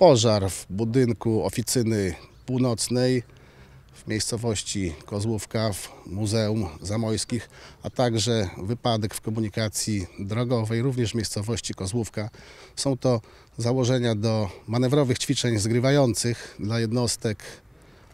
Pożar w budynku oficyny północnej w miejscowości Kozłówka w Muzeum Zamojskich, a także wypadek w komunikacji drogowej, również w miejscowości Kozłówka. Są to założenia do manewrowych ćwiczeń zgrywających dla jednostek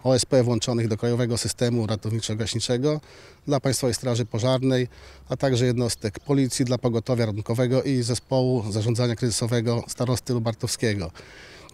OSP włączonych do Krajowego Systemu Ratowniczo-Gaśniczego, dla Państwowej Straży Pożarnej, a także jednostek Policji dla Pogotowia Ratunkowego i Zespołu Zarządzania Kryzysowego Starosty Lubartowskiego.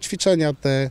Ćwiczenia te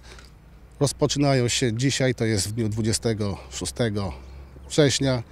rozpoczynają się dzisiaj, to jest w dniu 26 września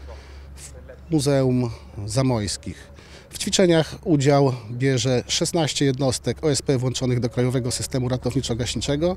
w Muzeum Zamojskich. W ćwiczeniach udział bierze 16 jednostek OSP włączonych do Krajowego Systemu Ratowniczo-Gaśniczego,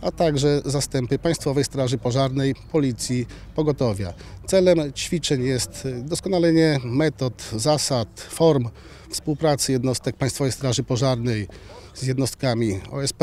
a także zastępy Państwowej Straży Pożarnej, Policji, Pogotowia. Celem ćwiczeń jest doskonalenie metod, zasad, form współpracy jednostek Państwowej Straży Pożarnej z jednostkami OSP.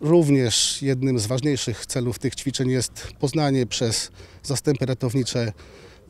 Również jednym z ważniejszych celów tych ćwiczeń jest poznanie przez zastępy ratownicze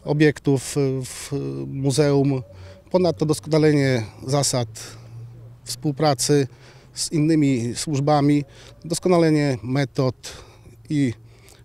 obiektów w muzeum, ponadto doskonalenie zasad współpracy z innymi służbami, doskonalenie metod i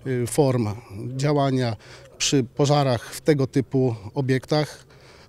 y, form działania przy pożarach w tego typu obiektach,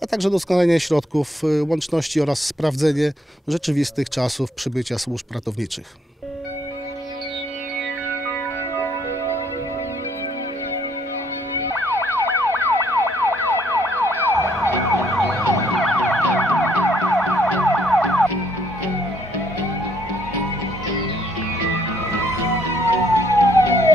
a także doskonalenie środków y, łączności oraz sprawdzenie rzeczywistych czasów przybycia służb ratowniczych.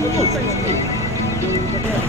最高!